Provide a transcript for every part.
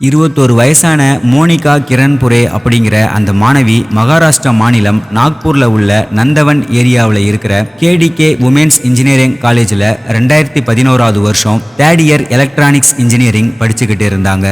இருபத்தோரு வயசான மோனிகா கிரண்புரே அப்படிங்கிற அந்த மாணவி மகாராஷ்டிரா மாநிலம் நாக்பூரில் உள்ள நந்தவன் ஏரியாவில் இருக்கிற கேடிகே உமன்ஸ் இன்ஜினியரிங் காலேஜில் ரெண்டாயிரத்தி பதினோராவது வருஷம் தேர்ட் இயர் எலக்ட்ரானிக்ஸ் இன்ஜினியரிங் படிச்சுக்கிட்டு இருந்தாங்க.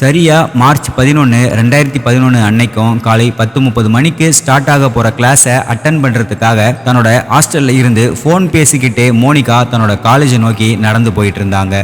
சரியா மார்ச் பதினொன்று ரெண்டாயிரத்தி பதினொன்று அன்னைக்கும் காலை பத்து முப்பது மணிக்கு ஸ்டார்ட் ஆக போகிற கிளாஸை அட்டன் பண்ணுறதுக்காக தன்னோட ஹாஸ்டலில் இருந்து ஃபோன் பேசிக்கிட்டே மோனிகா தன்னோட காலேஜை நோக்கி நடந்து போயிட்டு இருந்தாங்க.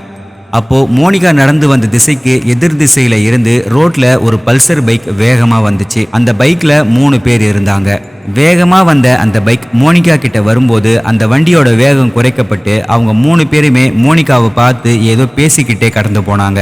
அப்போ மோனிகா நடந்து வந்த திசைக்கு எதிர் திசையில இருந்து ரோட்ல ஒரு பல்சர் பைக் வேகமா வந்துச்சு. அந்த பைக்ல மூணு பேர் இருந்தாங்க. வேகமா வந்த அந்த பைக் மோனிகா கிட்ட வரும்போது அந்த வண்டியோட வேகம் குறைக்கப்பட்டு அவங்க மூணு பேருமே மோனிகாவை பார்த்து ஏதோ பேசிக்கிட்டே கடந்து போனாங்க.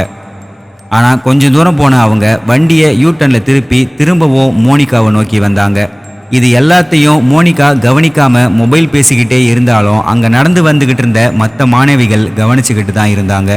ஆனா கொஞ்சம் தூரம் போன அவங்க வண்டியை யூ திருப்பி திரும்பவும் மோனிகாவை நோக்கி வந்தாங்க. இது எல்லாத்தையும் மோனிகா கவனிக்காம மொபைல் பேசிக்கிட்டே இருந்தாலும் அங்க நடந்து வந்துகிட்டு இருந்த மற்ற மாணவிகள் கவனிச்சுக்கிட்டு தான் இருந்தாங்க.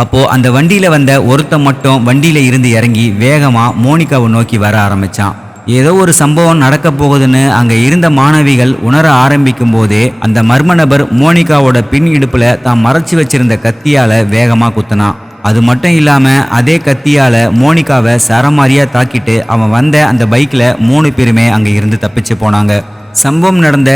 அப்போ அந்த வண்டியில் வந்த ஒருத்தன் மட்டும் வண்டியில் இருந்து இறங்கி வேகமாக மோனிகாவை நோக்கி வர ஆரம்பிச்சான். ஏதோ ஒரு சம்பவம் நடக்க போகுதுன்னு அங்கே இருந்த மாணவிகள் உணர ஆரம்பிக்கும் போதே அந்த மர்ம நபர் மோனிகாவோட பின் இடுப்பில் தான் மறைச்சு வச்சிருந்த கத்தியால் வேகமாக குத்துனான். அது மட்டும் இல்லாமல் அதே கத்தியால் மோனிகாவை சரமாரியாக தாக்கிட்டு அவன் வந்த அந்த பைக்கில் மூணு பேருமே அங்கே இருந்து தப்பிச்சு போனாங்க. சம்பவம் நடந்த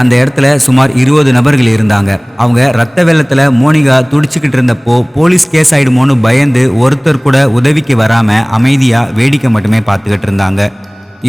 அந்த இடத்துல சுமார் இருபது நபர்கள் இருந்தாங்க. அவங்க ரத்த வெள்ளத்தில் மோனிகா துடிச்சுக்கிட்டு இருந்தப்போ போலீஸ் கேஸ் ஆயிடுமோன்னு பயந்து ஒருத்தர் கூட உதவிக்கு வராமல் அமைதியாக வேடிக்கை மட்டுமே பார்த்துக்கிட்டு இருந்தாங்க.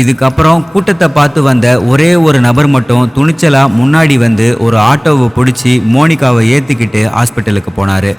இதுக்கப்புறம் கூட்டத்தை பார்த்து வந்த ஒரே ஒரு நபர் மட்டும் துணிச்சலாக முன்னாடி வந்து ஒரு ஆட்டோவை பிடிச்சி மோனிகாவை ஏற்றிக்கிட்டு ஹாஸ்பிட்டலுக்கு போனார்.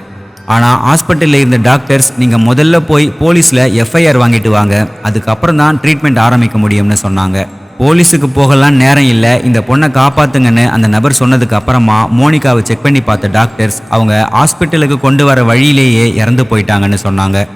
ஆனால் ஹாஸ்பிட்டலில் இருந்த டாக்டர்ஸ் நீங்கள் முதல்ல போய் போலீஸில் எஃப்ஐஆர் வாங்கிட்டு வாங்க. அதுக்கப்புறம் தான் ட்ரீட்மெண்ட் ஆரம்பிக்க முடியும்னு சொன்னாங்க. போலீஸுக்கு போகலாம் நேரம் இல்லை. இந்த பொண்ணை காப்பாத்துங்கன்னு அந்த நபர் சொன்னதுக்கு அப்புறமா மோனிகாவை செக் பண்ணி பார்த்த டாக்டர்ஸ் அவங்க ஹாஸ்பிட்டலுக்கு கொண்டு வர வழியிலேயே இறந்து போயிட்டாங்கன்னு சொன்னாங்க.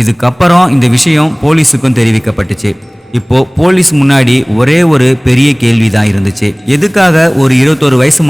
இதுக்கப்புறம் இந்த விஷயம் போலீஸுக்கும் தெரிவிக்கப்பட்டுச்சு. இப்போ போலீஸ் முன்னாடி ஒரே ஒரு பெரிய கேள்வி தான் இருந்துச்சு. எதுக்காக ஒரு இருபத்தொரு வயசு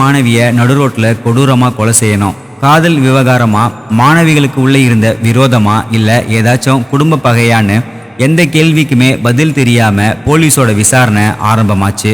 நடு ரோட்டில் கொடூரமாக கொலை செய்யணும்? காதல் விவகாரமா? மாணவிகளுக்கு உள்ளே இருந்த விரோதமா? இல்லை ஏதாச்சும் குடும்ப பகையான்னு? எந்த கேள்விக்குமே பதில் தெரியாம போலீஸோட விசாரணை ஆரம்பமாச்சு.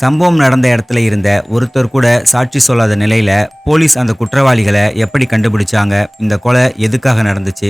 சம்பவம் நடந்த இடத்துல இருந்த ஒருத்தர் கூட சாட்சி சொல்லாத நிலையில போலீஸ் அந்த குற்றவாளிகளை எப்படி கண்டுபிடிச்சாங்க இந்த கொலை எதுக்காக நடந்துச்சு?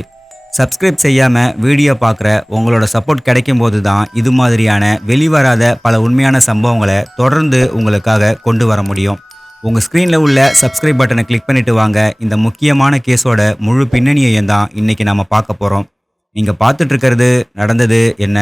சப்ஸ்கிரைப் செய்யாம வீடியோ பார்க்குற உங்களோட சப்போர்ட் கிடைக்கும் போது தான் இது மாதிரியான வெளிவராத பல உண்மையான சம்பவங்களை தொடர்ந்து உங்களுக்காக கொண்டு வர முடியும். உங்கள் ஸ்க்ரீனில் உள்ள சப்ஸ்கிரைப் பட்டனை கிளிக் பண்ணிட்டு வாங்க. இந்த முக்கியமான கேஸோட முழு பின்னணியையும் தான் இன்றைக்கி நம்ம பார்க்க போகிறோம் நீங்கள் பார்த்துட்டு இருக்கிறது நடந்தது என்ன?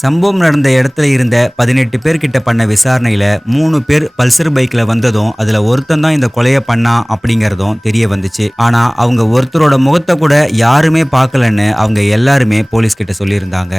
சம்பவம் நடந்த இடத்துல இருந்த பதினெட்டு பேர்கிட்ட பண்ண விசாரணையில மூணு பேர் பல்சர் பைக்ல வந்ததும் அதுல ஒருத்தன் தான் இந்த கொலையை பண்ணா அப்படிங்கறதும் தெரிய வந்துச்சு. ஆனா அவங்க ஒருத்தரோட முகத்தை கூட யாருமே பார்க்கலன்னு அவங்க எல்லாருமே போலீஸ் கிட்ட சொல்லியிருந்தாங்க.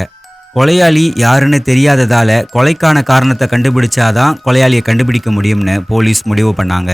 கொலையாளி யாருன்னு தெரியாததால கொலைக்கான காரணத்தை கண்டுபிடிச்சாதான் கொலையாளியை கண்டுபிடிக்க முடியும்னு போலீஸ் முடிவு பண்ணாங்க.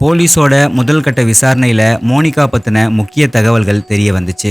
போலீஸோட முதல் கட்ட விசாரணையில் மோனிகா பற்றின முக்கிய தகவல்கள் தெரிய வந்துச்சு.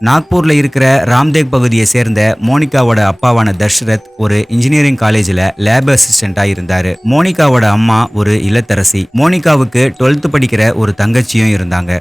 நாக்பூரில் இருக்கிற ராம்தேக் பகுதியை சேர்ந்த மோனிகாவோட அப்பாவான தஷ்ரத் ஒரு இன்ஜினியரிங் காலேஜில் லேப் அசிஸ்டண்டாக இருந்தார். மோனிகாவோட அம்மா ஒரு இல்லத்தரசி. மோனிகாவுக்கு 12th படிக்கிற ஒரு தங்கச்சியும் இருந்தாங்க.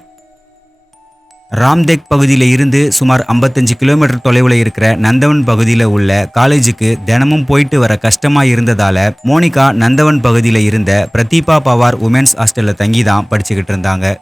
ராம்தேக் பகுதியில் இருந்து சுமார் 55 கிலோமீட்டர் தொலைவில் இருக்கிற நந்தவன் பகுதியில் உள்ள காலேஜுக்கு தினமும் போயிட்டு வர கஷ்டமா இருந்ததால மோனிகா நந்தவன் பகுதியில் இருந்த பிரதீபா பவார் உமன்ஸ் ஹாஸ்டலில் தங்கி தான் படிச்சுக்கிட்டு இருந்தாங்க.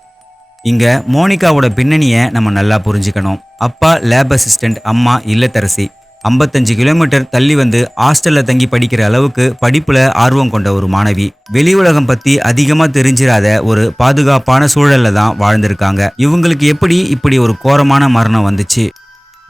இங்க மோனிகாவோட பின்னணியை நம்ம நல்லா புரிஞ்சுக்கணும். அப்பா லேப் அசிஸ்டன்ட் அம்மா இல்லத்தரசி. 55 கிலோமீட்டர் தள்ளி வந்து ஹாஸ்டலில் தங்கி படிக்கிற அளவுக்கு படிப்பில் ஆர்வம் கொண்ட ஒரு மாணவி. வெளி உலகம் பற்றி அதிகமாக தெரிஞ்சிராத ஒரு பாதுகாப்பான சூழல்ல தான் வாழ்ந்திருக்காங்க. இவங்களுக்கு எப்படி இப்படி ஒரு கோரமான மரணம் வந்துச்சு?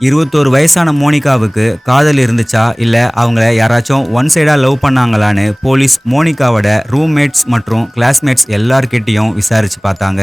இருபத்தோரு வயசான மோனிகாவுக்கு காதல் இருந்துச்சா? இல்லை அவங்கள யாராச்சும் ஒன் சைடாக லவ் பண்ணாங்களான்னு போலீஸ் மோனிகாவோட ரூம்மேட்ஸ் மற்றும் கிளாஸ்மேட்ஸ் எல்லார்கிட்டேயும் விசாரித்து பார்த்தாங்க.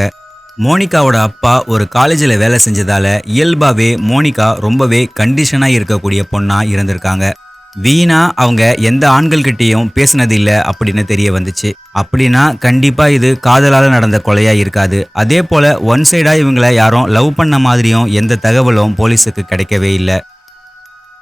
மோனிகாவோட அப்பா ஒரு காலேஜில் வேலை செஞ்சதால இயல்பாகவே மோனிகா ரொம்பவே கண்டிஷனாக இருக்கக்கூடிய பொண்ணாக இருந்திருக்காங்க. வீணா அவங்க எந்த ஆண்கள்கிட்டேயும் பேசினது இல்லை அப்படின்னு தெரிய வந்துச்சு. அப்படின்னா கண்டிப்பாக இது காதலால் நடந்த கொலையாக இருக்காது. அதே போல் ஒன் சைடாக இவங்களை யாரும் லவ் பண்ண மாதிரியும் எந்த தகவலும் போலீஸுக்கு கிடைக்கவே இல்லை.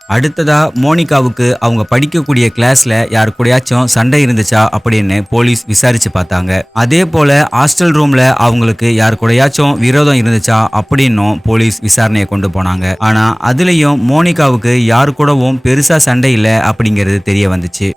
அடுத்ததா மோனிகாவுக்கு அவங்க படிக்கக்கூடிய கிளாஸ்ல யார் கூடயாச்சும் சண்டை இருந்துச்சா அப்படின்னு போலீஸ் விசாரிச்சு பார்த்தாங்க. அதே போல ஹாஸ்டல் ரூம்ல அவங்களுக்கு யார் கூடயாச்சும் விரோதம் இருந்துச்சா அப்படின்னும் போலீஸ் விசாரணையை கொண்டு போனாங்க. ஆனா அதுலயும் மோனிகாவுக்கு யார் கூடவும் பெருசா சண்டை இல்லை அப்படிங்கிறது தெரிய வந்துச்சு.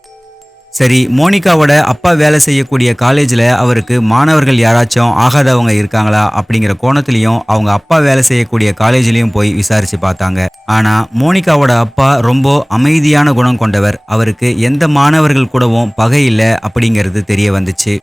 சரி மோனிகாவோட அப்பா வேலை செய்யக்கூடிய காலேஜில் அவருக்கு மாணவர்கள் யாராச்சும் ஆகாதவங்க இருக்காங்களா அப்படிங்கிற கோணத்துலையும் அவங்க அப்பா வேலை செய்யக்கூடிய காலேஜ்லேயும் போய் விசாரிச்சு பார்த்தாங்க. ஆனால் மோனிகாவோட அப்பா ரொம்ப அமைதியான குணம் கொண்டவர். அவருக்கு எந்த மாணவர்கள் கூடவும் பகை இல்லை அப்படிங்கிறது தெரிய வந்துச்சு.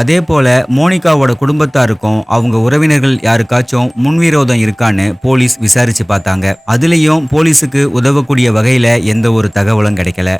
அதே போல மோனிகாவோட குடும்பத்தாருக்கும் அவங்க உறவினர்கள் யாருக்காச்சும் முன்விரோதம் இருக்கான்னு போலீஸ் விசாரிச்சு பார்த்தாங்க. அதுலேயும் போலீஸுக்கு உதவக்கூடிய வகையில எந்த ஒரு தகவலும் கிடைக்கல.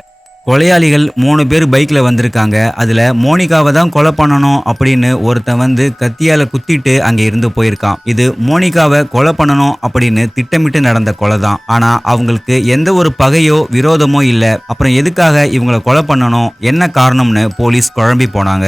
கொலையாளிகள் மூணு பேர் பைக்கில் வந்திருக்காங்க. அதில் மோனிகாவை தான் கொலை பண்ணணும் அப்படின்னு ஒருத்தன் வந்து கத்தியால் குத்திட்டு அங்கே இருந்து போயிருக்கான். இது மோனிகாவை கொலை பண்ணணும் அப்படின்னு திட்டமிட்டு நடந்த கொலை தான். ஆனால் அவங்களுக்கு எந்த ஒரு பகையோ விரோதமோ இல்லை. அப்புறம் எதுக்காக இவங்களை கொலை பண்ணணும்? என்ன காரணம்னு போலீஸ் குழம்பி போனாங்க.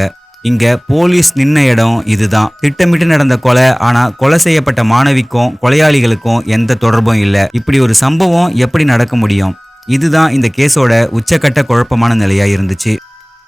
இங்க போலீஸ் நின்ன இடம் இதுதான். திட்டமிட்டு நடந்த கொலை ஆனா கொலை செய்யப்பட்ட மாணவிக்கும் கொலையாளிகளுக்கும் எந்த தொடர்பும் இல்லை. இப்படி ஒரு சம்பவம் எப்படி நடக்க முடியும்? இதுதான் இந்த கேஸோட உச்சக்கட்ட குழப்பமான நிலையாக இருந்துச்சு.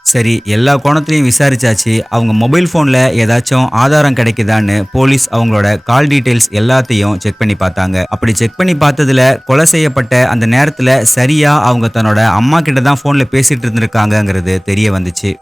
சரி எல்லா கோணத்துலையும் விசாரிச்சாச்சு. அவங்க மொபைல் ஃபோனில் ஏதாச்சும் ஆதாரம் கிடைக்குதான்னு போலீஸ் அவங்களோட கால் டீட்டெயில்ஸ் எல்லாத்தையும் செக் பண்ணி பார்த்தாங்க. அப்படி செக் பண்ணி பார்த்ததுல கொலை செய்யப்பட்ட அந்த நேரத்தில் சரியாக அவங்க தன்னோட அம்மா கிட்ட தான் ஃபோனில் பேசிகிட்டு இருந்திருக்காங்கங்கிறது தெரிய வந்துச்சு.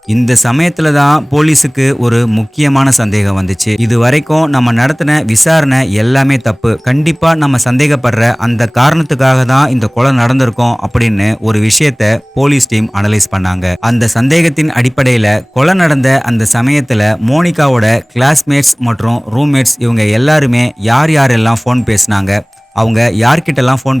இந்த சமயத்துல தான் போலீஸுக்கு ஒரு முக்கியமான சந்தேகம் வந்துச்சு. இது வரைக்கும் நம்ம நடத்தின விசாரணை எல்லாமே தப்பு. கண்டிப்பா நம்ம சந்தேகப்படுற அந்த காரணத்துக்காக தான் இந்த கொலை நடந்திருக்கும் அப்படின்னு ஒரு விஷயத்த போலீஸ் டீம் அனலைஸ் பண்ணாங்க. அந்த சந்தேகத்தின் அடிப்படையில கொலை நடந்த அந்த சமயத்துல மோனிகாவோட கிளாஸ்மேட்ஸ் மற்றும் ரூம்மேட்ஸ் இவங்க எல்லாருமே யார் யாரெல்லாம் ஃபோன் பேசினாங்க அவங்க யார்கிட்டலாம் ஃபோன்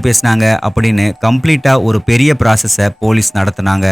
பேசினாங்க அப்படின்னு கம்ப்ளீட்டாக ஒரு பெரிய ப்ராசஸை போலீஸ் நடத்தினாங்க.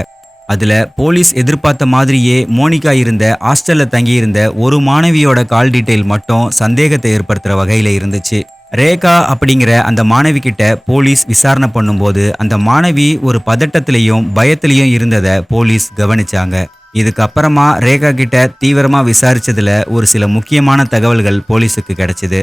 அதில் போலீஸ் எதிர்பார்த்த மாதிரியே மோனிகா இருந்த ஹாஸ்டலில் தங்கியிருந்த ஒரு மாணவியோட கால் டீட்டெயில் மட்டும் சந்தேகத்தை ஏற்படுத்துகிற வகையில் இருந்துச்சு. ரேகா அப்படிங்கிற அந்த மாணவி கிட்ட போலீஸ் விசாரணை பண்ணும்போது அந்த மாணவி ஒரு பதட்டத்திலையும் பயத்திலையும் இருந்ததை போலீஸ் கவனிச்சாங்க. இதுக்கப்புறமா ரேகா கிட்ட தீவிரமாக விசாரிச்சதுல ஒரு சில முக்கியமான தகவல்கள் போலீஸுக்கு கிடைச்சிது.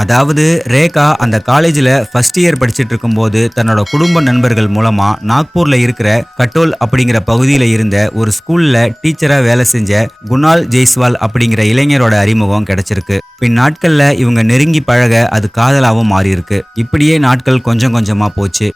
அதாவது ரேகா அந்த காலேஜில் ஃபர்ஸ்ட் இயர் படிச்சுட்டு இருக்கும்போது தன்னோட குடும்ப நண்பர்கள் மூலமாக நாக்பூரில் இருக்கிற கட்டோல் அப்படிங்கிற பகுதியில் இருந்த ஒரு ஸ்கூலில் டீச்சராக வேலை செஞ்ச குணால் ஜெய்ஸ்வால் அப்படிங்கிற இளைஞரோட அறிமுகம் கிடைச்சிருக்கு. பின் நாட்களில் இவங்க நெருங்கி பழக அது காதலாகவும் மாறியிருக்கு. இப்படியே நாட்கள் கொஞ்சம் கொஞ்சமாக போச்சு.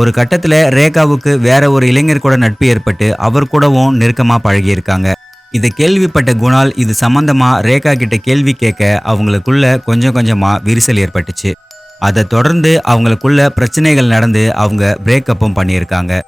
ஒரு கட்டத்தில் ரேகாவுக்கு வேற ஒரு இளைஞர் கூட நட்பு ஏற்பட்டு அவர் கூடவும் நெருக்கமாக பழகியிருக்காங்க. இதை கேள்விப்பட்ட குணால் இது சம்பந்தமா ரேகா கிட்ட கேள்வி கேட்க அவங்களுக்குள்ள கொஞ்சம் கொஞ்சமா விரிசல் ஏற்பட்டுச்சு. அதை தொடர்ந்து அவங்களுக்குள்ள பிரச்சனைகள் நடந்து அவங்க பிரேக்கப்பும் பண்ணியிருக்காங்க.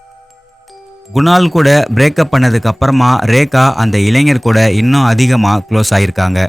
குணால் கூட பிரேக்கப் பண்ணதுக்கு அப்புறமா ரேகா அந்த இளைஞர் கூட இன்னும் அதிகமாக க்ளோஸ் ஆயிருக்காங்க.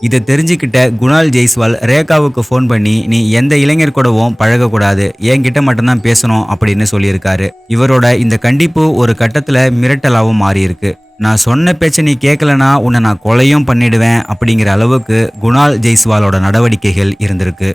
இதை தெரிஞ்சுக்கிட்ட குணால் ஜெய்ஸ்வால் ரேகாவுக்கு ஃபோன் பண்ணி நீ எந்த இளைஞர் கூடவும் பழகக்கூடாது. என்கிட்ட மட்டும்தான் பேசணும் அப்படின்னு சொல்லியிருக்காரு. இவரோட இந்த கண்டிப்பு ஒரு கட்டத்தில் மிரட்டலாகவும் மாறியிருக்கு. நான் சொன்ன பேச்சை நீ கேட்கலனா உன்னை நான் கொலையும் பண்ணிடுவேன் அப்படிங்கிற அளவுக்கு குணால் ஜெய்ஸ்வாலோட நடவடிக்கைகள் இருந்திருக்கு.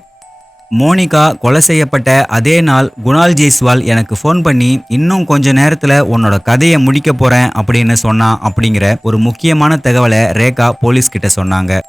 மோனிகா கொலை செய்யப்பட்ட அதே நாள் குணால் ஜெய்ஸ்வால் எனக்கு ஃபோன் பண்ணி இன்னும் கொஞ்ச நேரத்தில் உன்னோட கதையை முடிக்க போறேன் அப்படின்னு சொன்னான் அப்படிங்கிற ஒரு முக்கியமான தகவலை ரேகா போலீஸ்கிட்ட சொன்னாங்க.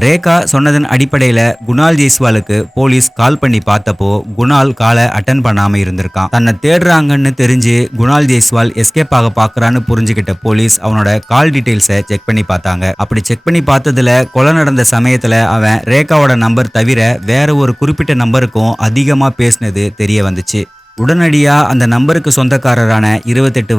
ரேகா சொன்னதன் அடிப்படையில் குணால் ஜெய்ஸ்வாலுக்கு போலீஸ் கால் பண்ணி பார்த்தப்போ குணால் காலை அட்டன் பண்ணாம இருந்திருக்கான். தன்னை தேடுறாங்கன்னு தெரிஞ்சு குணால் ஜெய்ஸ்வால் எஸ்கேப் ஆக பார்க்கறான்னு புரிஞ்சுக்கிட்ட போலீஸ் அவனோட கால் டீட்டெயில்ஸை செக் பண்ணி பார்த்தாங்க. அப்படி செக் பண்ணி பார்த்ததுல கொலை நடந்த சமயத்துல அவன் ரேகாவோட நம்பர் தவிர வேற ஒரு குறிப்பிட்ட நம்பருக்கும் அதிகமா பேசினது தெரிய வந்துச்சு. உடனடியா அந்த நம்பருக்கு சொந்தக்காரரான இருபத்தெட்டு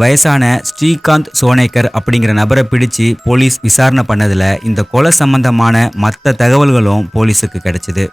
வயசான ஸ்ரீகாந்த் சோனேக்கர் அப்படிங்கிற நபரை பிடிச்சு போலீஸ் விசாரணை பண்ணதுல இந்த கொலை சம்பந்தமான மற்ற தகவல்களும் போலீஸுக்கு கிடைச்சிது.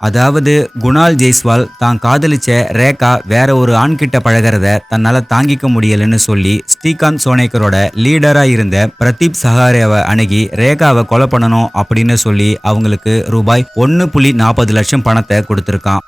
அதாவது குணால் ஜெய்ஸ்வால் தான் காதலிச்ச ரேகா வேற ஒரு ஆண்கிட்ட பழகிறத தன்னால தாங்கிக்க முடியலன்னு சொல்லி ஸ்ரீகாந்த் சோனேக்கரோட லீடரா இருந்த பிரதீப் சஹாரேவை அணுகி ரேகாவை கொலை பண்ணணும் அப்படின்னு சொல்லி அவங்களுக்கு ரூபாய் ஒன்று புள்ளி நாற்பது லட்சம் பணத்தை கொடுத்துருக்கான்.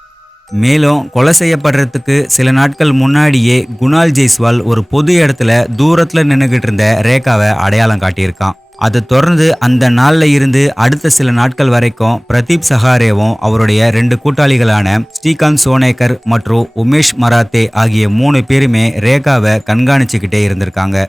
மேலும் கொலை செய்யப்படுறதுக்கு சில நாட்கள் முன்னாடியே குணால் ஜெய்ஸ்வால் ஒரு பொது இடத்துல தூரத்தில் நின்றுகிட்டு இருந்த ரேகாவை அடையாளம் காட்டியிருக்கான். அதை தொடர்ந்து அந்த நாளில் இருந்து அடுத்த சில நாட்கள் வரைக்கும் பிரதீப் சஹாரேவும் அவருடைய ரெண்டு கூட்டாளிகளான ஸ்ரீகாந்த் சோனேகர் மற்றும் உமேஷ் மராத்தே ஆகிய மூணு பேருமே ரேகாவை கண்காணிச்சுக்கிட்டே இருந்திருக்காங்க.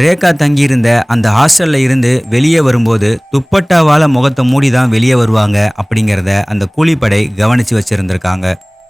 ரேகா தங்கியிருந்த அந்த ஹாஸ்டல்ல இருந்து வெளியே வரும்போது துப்பட்டாவால முகத்தை மூடி தான் வெளியே வருவாங்க அப்படிங்கிறத அந்த கூலிப்படை கவனிச்சு வச்சிருந்திருக்காங்க.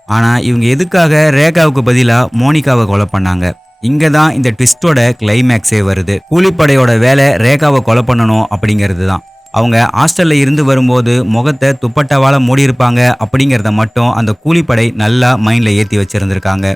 ஆனா இவங்க எதுக்காக ரேகாவுக்கு பதிலா மோனிகாவை கொலை பண்ணாங்க? இங்கே தான் இந்த ட்விஸ்டோட கிளைமேக்ஸே வருது. கூலிப்படையோட வேலை ரேகாவை கொலை பண்ணணும் அப்படிங்கிறது தான் அவங்க ஹாஸ்டல்ல இருந்து வரும்போது முகத்தை துப்பட்டாவால மூடியிருப்பாங்க அப்படிங்கிறத மட்டும் அந்த கூலிப்படை நல்லா மைண்ட்ல ஏற்றி வச்சிருந்திருக்காங்க.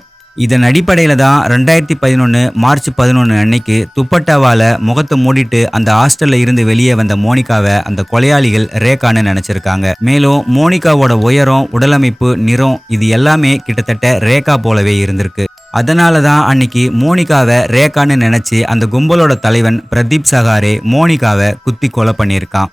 இதன் அடிப்படையில் தான் ரெண்டாயிரத்தி பதினொன்று மார்ச் பதினொன்று அன்னைக்கு துப்பட்டாவால் முகத்தை மூடிட்டு அந்த ஹாஸ்டலில் இருந்து வெளியே வந்த மோனிகாவை அந்த கொலையாளிகள் ரேகான்னு நினச்சிருக்காங்க. மேலும் மோனிகாவோட உயரம் உடலமைப்பு நிறம் இது எல்லாமே கிட்டத்தட்ட ரேகா போலவே இருந்திருக்கு. அதனால தான் அன்னைக்கு மோனிகாவை ரேகான்னு நினச்சி அந்த கும்பலோட தலைவன் பிரதீப் சகாரே மோனிகாவை குத்தி கொலை பண்ணியிருக்கான்.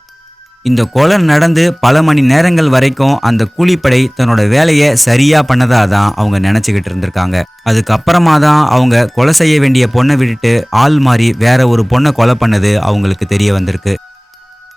இந்த கொலை நடந்து பல மணி நேரங்கள் வரைக்கும் அந்த கூலிப்படை தன்னோட வேலையை சரியா பண்ணதா தான் அவங்க நினைச்சுக்கிட்டு இருந்திருக்காங்க. அதுக்கப்புறமா தான் அவங்க கொலை செய்ய வேண்டிய பொண்ணை விட்டுட்டு ஆள் மாறி வேற ஒரு பொண்ணை கொலை பண்ணது அவங்களுக்கு தெரிய வந்திருக்கு.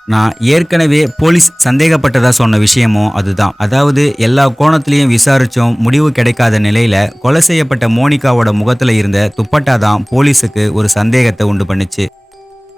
நான் ஏற்கனவே போலீஸ் சந்தேகப்பட்டதா சொன்ன விஷயமும் அதுதான். அதாவது எல்லா கோணத்திலையும் விசாரிச்சும் முடிவு கிடைக்காத நிலையில கொலை செய்யப்பட்ட மோனிகாவோட முகத்துல இருந்த துப்பட்டா தான் போலீஸுக்கு ஒரு சந்தேகத்தை உண்டு பண்ணுச்சு.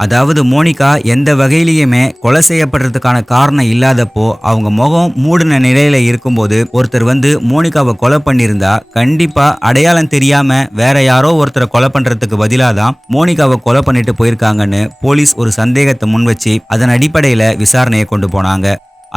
அதாவது மோனிகா எந்த வகையிலையுமே கொலை செய்யப்படுறதுக்கான காரணம் இல்லாதப்போ அவங்க முகம் மூடின நிலையில இருக்கும்போது ஒருத்தர் வந்து மோனிகாவை கொலை பண்ணியிருந்தா கண்டிப்பா அடையாளம் தெரியாம வேற யாரோ ஒருத்தரை கொலை பண்றதுக்கு பதிலாக தான் மோனிகாவை கொலை பண்ணிட்டு போயிருக்காங்கன்னு போலீஸ் ஒரு சந்தேகத்தை முன் வச்சு அதன் அடிப்படையில விசாரணையை கொண்டு போனாங்க.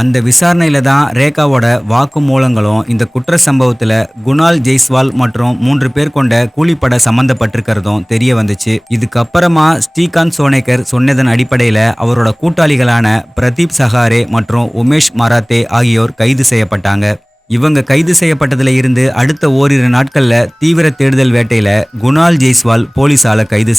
அந்த விசாரணையில தான் ரேகாவோட வாக்குமூலங்களும் இந்த குற்ற சம்பவத்துல குணால் ஜெய்ஸ்வால் மற்றும் மூன்று பேர் கொண்ட கூலிப்பட சம்பந்தப்பட்டிருக்கிறதும் தெரிய வந்துச்சு. இதுக்கப்புறமா ஸ்ரீகாந்த் சோனேகர் சொன்னதன் அடிப்படையில அவரோட கூட்டாளிகளான பிரதீப் சஹாரே மற்றும் உமேஷ் மராத்தே ஆகியோர் கைது செய்யப்பட்டாங்க. இவங்க கைது செய்யப்பட்டதுல இருந்து அடுத்த ஓரிரு நாட்கள்ல தீவிர தேடுதல் வேட்டையில குணால் ஜெய்ஸ்வால் போலீசால கைது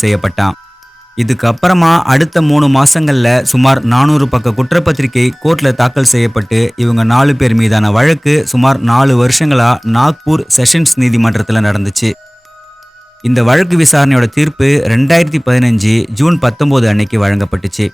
செய்யப்பட்டான். இதுக்கப்புறமா அடுத்த மூணு மாசங்கள்ல சுமார் நானூறு பக்க குற்றப்பத்திரிகை கோர்ட்ல தாக்கல் செய்யப்பட்டு இவங்க நாலு பேர் மீதான வழக்கு சுமார் நாலு வருஷங்களா நாக்பூர் செஷன்ஸ் நீதிமன்றத்தில் நடந்துச்சு. இந்த வழக்கு விசாரணையோட தீர்ப்பு ரெண்டாயிரத்தி பதினஞ்சு ஜூன் பத்தொம்போது அன்னைக்கு வழங்கப்பட்டுச்சு.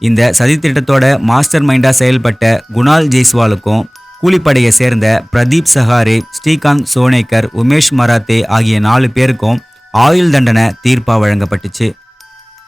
இந்த சதித்திட்டத்தோட மாஸ்டர் மைண்டா செயல்பட்ட குணால் ஜெய்ஸ்வாலுக்கும் கூலிப்படையை சேர்ந்த பிரதீப் சஹாரே ஸ்ரீகாந்த் சோனேக்கர் உமேஷ் மராத்தே ஆகிய நாலு பேருக்கும் ஆயுள் தண்டனை தீர்ப்பாக வழங்கப்பட்டுச்சு.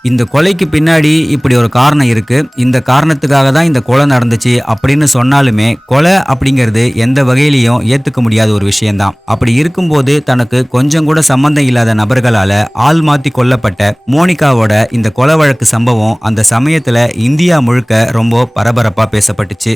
இந்த கொலைக்கு பின்னாடி இப்படி ஒரு காரணம் இருக்கு. இந்த காரணத்துக்காக தான் இந்த கொலை நடந்துச்சு அப்படின்னு சொன்னாலுமே கொலை அப்படிங்கிறது எந்த வகையிலையும் ஏத்துக்க முடியாத ஒரு விஷயம்தான். அப்படி இருக்கும்போது தனக்கு கொஞ்சம் கூட சம்பந்தம் இல்லாத நபர்களால ஆள் மாத்தி கொல்லப்பட்ட மோனிகாவோட இந்த கொலை வழக்கு சம்பவம் அந்த சமயத்துல இந்தியா முழுக்க ரொம்ப பரபரப்பா பேசப்பட்டுச்சு.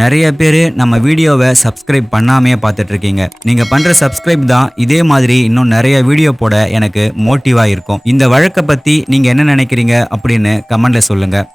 நிறைய பேர் நம்ம வீடியோவை சப்ஸ்கிரைப் பண்ணாமையே பார்த்துட்ருக்கீங்க. நீங்கள் பண்ணுற சப்ஸ்கிரைப் தான் இதே மாதிரி இன்னும் நிறைய வீடியோ போட எனக்கு மோட்டிவாக இருக்கும். இந்த வழக்கை பற்றி நீங்கள் என்ன நினைக்கிறீங்க அப்படின்னு கமெண்டில் சொல்லுங்கள்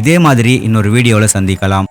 இதே மாதிரி இன்னொரு வீடியோவில் சந்திக்கலாம்.